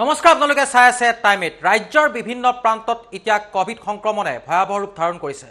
নমস্কাৰ আপোনালোকে চাই আছে টাইম এইট ৰাজ্যৰ বিভিন্ন প্ৰান্তত এতিয়া কভিড সংক্ৰমণে ভয়াৱহ ৰূপ ধাৰণ কৰিছে।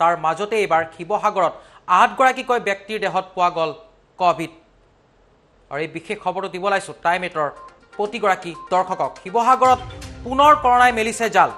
তাৰ মাজতে এইবাৰ শিৱসাগৰত আঠগৰাকীকৈ ব্যক্তিৰ দেহত পোৱা গ'ল কভিড আৰু এই বিশেষ খবৰটো দিব লাগিছোঁ টাইম এইটৰ প্ৰতিগৰাকী দৰ্শকক। শিৱসাগৰত পুনৰ কৰোণাই মেলিছে জাল।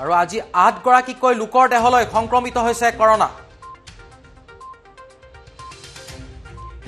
আৰু আজি আঠগৰাকীকৈ লোকৰ দেহলৈ সংক্ৰমিত হৈছে কৰোণা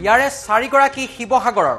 ইয়াৰে চাৰিগৰাকী শিৱসাগৰৰ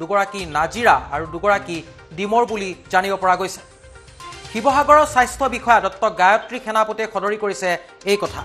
দুগৰাকী নাজিৰা আৰু দুগৰাকী ডিমৰ বুলি জানিব পৰা গৈছে। শিৱসাগৰৰ স্বাস্থ্য বিষয়া ডক্টৰ গায়ত্ৰী সেনাপতিয়ে সদৰি কৰিছে এই কথা।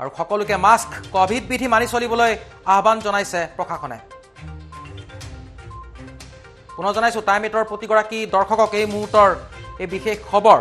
আৰু সকলোকে মাস্ক কভিড বিধি মানি চলিবলৈ আহ্বান জনাইছে প্ৰশাসনে। পুনৰ জনাইছোঁ টাইম এইটৰ প্ৰতিগৰাকী দৰ্শকক এই মুহূৰ্তৰ এই বিশেষ খবৰ।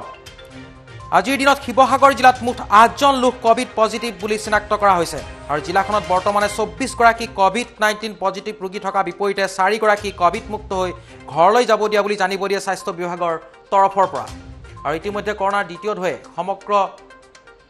আজিৰ দিনত শিৱসাগৰ জিলাত মুঠ আঠজন লোক কভিড পজিটিভ বুলি চিনাক্ত কৰা হৈছে। আৰু জিলাখনত বৰ্তমানে চৌব্বিছগৰাকী কভিড নাইণ্টিন পজিটিভ ৰোগী থকা বিপৰীতে চাৰিগৰাকী কভিড মুক্ত হৈ ঘৰলৈ যাব দিয়া বুলি জানিব দিয়ে স্বাস্থ্য বিভাগৰ তৰফৰ পৰা। আৰু ইতিমধ্যে কৰোণাৰ দ্বিতীয় ঢৌৱে সমগ্ৰ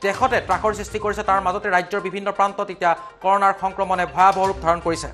দেশতে ত্ৰাসৰ সৃষ্টি কৰিছে। তাৰ মাজতে ৰাজ্যৰ বিভিন্ন প্ৰান্তত এতিয়া কৰোণাৰ সংক্ৰমণে ভয়াৱহ ৰূপ ধাৰণ কৰিছে।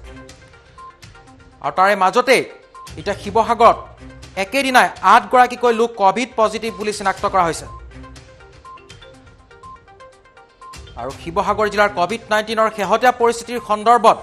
আৰু তাৰে মাজতেই এতিয়া শিৱসাগৰত একেদিনাই আঠগৰাকীকৈ লোক কভিড পজিটিভ বুলি চিনাক্ত কৰা হৈছে। আৰু শিৱসাগৰ জিলাৰ কভিড নাইণ্টিনৰ শেহতীয়া পৰিস্থিতিৰ সন্দৰ্ভত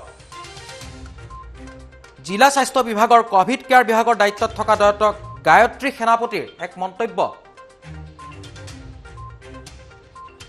জিলা স্বাস্থ্য বিভাগৰ কভিড কেয়াৰ বিভাগৰ দায়িত্বত থকা দত্তক গায়ত্ৰী সেনাপতিৰ এক মন্তব্য।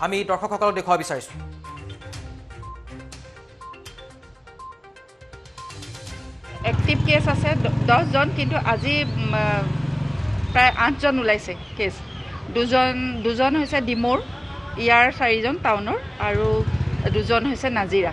আমি দৰ্শকসকলক দেখুৱাব বিচাৰিছোঁ। এক্টিভ কেছ আছে দহজন কিন্তু আজি প্ৰায় আঠজন ওলাইছে কেছ দুজন দুজন হৈছে ডিমৌৰ। ইয়াৰ চাৰিজন টাউনৰ আৰু দুজন হৈছে নাজিৰা।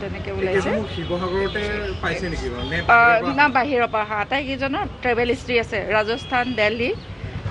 তেনেকৈ ওলাইছে। নে বাহিৰৰ পৰা? পৰা অহা। আটাইকেইজনৰ ট্ৰেভেল হিষ্ট্ৰী আছে। ৰাজস্থান দিল্লী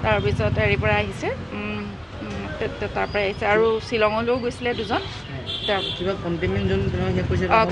তাৰপিছত হেৰিৰ পৰা আহিছে। তাৰ পৰাই আহিছে। আৰু শ্বিলঙলৈও গৈছিলে দুজন।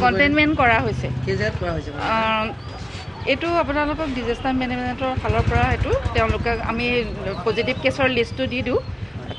কণ্টেইনমেণ্ট কৰা হৈছে। এইটো আপোনালোকক ডিজাষ্টাৰ মেনেজমেণ্টৰ ফালৰ পৰা এইটো তেওঁলোকে আমি পজিটিভ কেছৰ লিষ্টটো দি দিওঁ।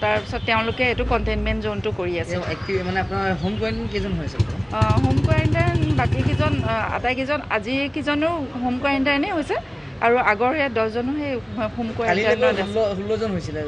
তাৰপিছত তেওঁলোকে এইটো কণ্টেইনমেণ্ট জোনটো কৰি আছে। মানে আপোনাৰ হোম কোৱাৰেণ্টাইন কেইজন হৈছে আপোনাৰ? হোম কোৱাৰেণ্টাইন বাকীকেইজন আটাইকেইজন আজি কেইজনো হোম কোৱাৰেণ্টাইনেই হৈছে আৰু আগৰ সেই দহজনো সেই হোম কোৱাৰেণ্টাইনত আছে। ষোল্ল ষোল্লজন হৈছিলে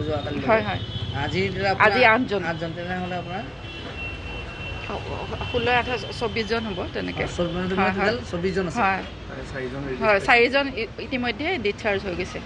হয় হয়। আজি আজি আঠজন। আঠজন তেনেহ'লে আপোনাৰ ষোল্ল আঠাইছ চৌব্বিছজন হ'ব তেনেকৈ। হয়, আছে। চাৰিজন ইতিমধ্যে ডিচাৰ্জ হৈ গৈছে।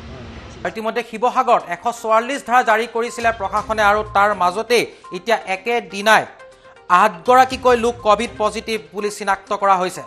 ইতিমধ্যে শিৱসাগৰত এশ চৌৰাল্লিছ ধাৰা জাৰি কৰিছিলে প্ৰশাসনে আৰু তাৰ মাজতেই এতিয়া একেদিনাই আঠগৰাকীকৈ লোক কভিড পজিটিভ বুলি চিনাক্ত কৰা হৈছে।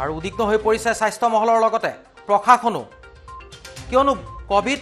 আৰু উদ্বিগ্ন হৈ পৰিছে স্বাস্থ্য মহলৰ লগতে প্ৰশাসনো। কিয়নো কভিড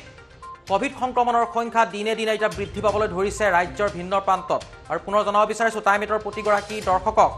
কভিড সংক্ৰমণৰ সংখ্যা দিনে দিনে এতিয়া বৃদ্ধি পাবলৈ ধৰিছে ৰাজ্যৰ ভিন্ন প্ৰান্তত। আৰু পুনৰ জনাব বিচাৰিছোঁ টাইম এইটৰ প্ৰতিগৰাকী দৰ্শকক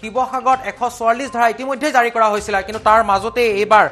শিৱসাগৰত এশ চৌৰাল্লিছ ধাৰা ইতিমধ্যেই জাৰি কৰা হৈছিলে কিন্তু তাৰ মাজতেই এইবাৰ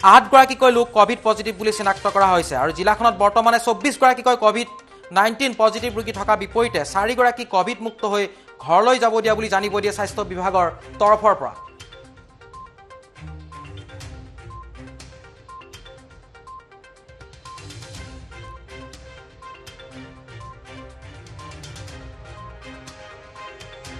আঠগৰাকীকৈ লোক কভিড পজিটিভ বুলি চিনাক্ত কৰা হৈছে আৰু জিলাখনত বৰ্তমানে চৌব্বিছগৰাকীকৈ কভিড নাইণ্টিন পজিটিভ ৰোগী থকা বিপৰীতে চাৰিগৰাকী কভিড মুক্ত হৈ ঘৰলৈ যাব দিয়া বুলি জানিব দিয়ে স্বাস্থ্য বিভাগৰ তৰফৰ পৰা।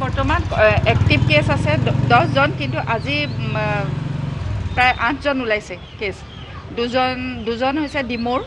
বৰ্তমান এক্টিভ কেছ আছে দহজন কিন্তু আজি প্ৰায় আঠজন ওলাইছে কেছ দুজন দুজন হৈছে ডিমৌৰ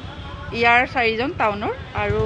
ইয়াৰ চাৰিজন টাউনৰ আৰু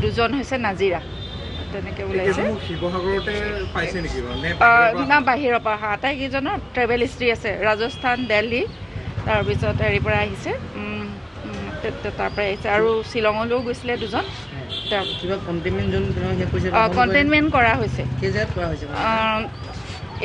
দুজন হৈছে নাজিৰা। তেনেকৈ ওলাইছে। নে বাহিৰৰ পৰা? অহা। আটাইকেইজনৰ ট্ৰেভেল হিষ্ট্ৰী আছে। ৰাজস্থান দিল্লী তাৰপিছত হেৰিৰ পৰা আহিছে। উম, উম, তে- তে- তাৰ পৰাই আহিছে। আৰু শ্বিলঙলৈও গৈছিলে দুজন। কণ্টেইনমেণ্ট কৰা হৈছে।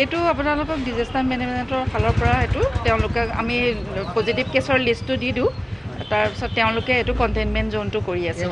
এইটো আপোনালোকক ডিজাষ্টাৰ মেনেজমেণ্টৰ ফালৰ পৰা এইটো তেওঁলোকে আমি পজিটিভ কেছৰ লিষ্টটো দি দিওঁ। তাৰপিছত তেওঁলোকে এইটো কণ্টেইনমেণ্ট জোনটো কৰি আছে।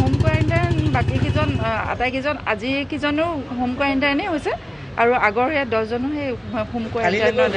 হোম কোৱাৰেণ্টাইন কোৱাৰেণ্টাইন বাকীকেইজন আটাইকেইজন আজি কেইজনো হোম কোৱাৰেণ্টাইনেই হৈছে। আৰু আগৰ সেই দহজনো সেই হোম কোৱাৰেণ্টাইনত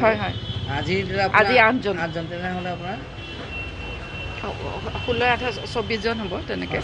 হয় হয়। আজি আঠজন। আঠজন তেনেহ'লে আপোনাৰ ষোল্ল আঠাইছ চৌব্বিছজন হ'ব তেনেকৈ।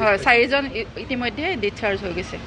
হয়, চাৰিজন ইতিমধ্যে ডিচাৰ্জ হৈ গৈছে।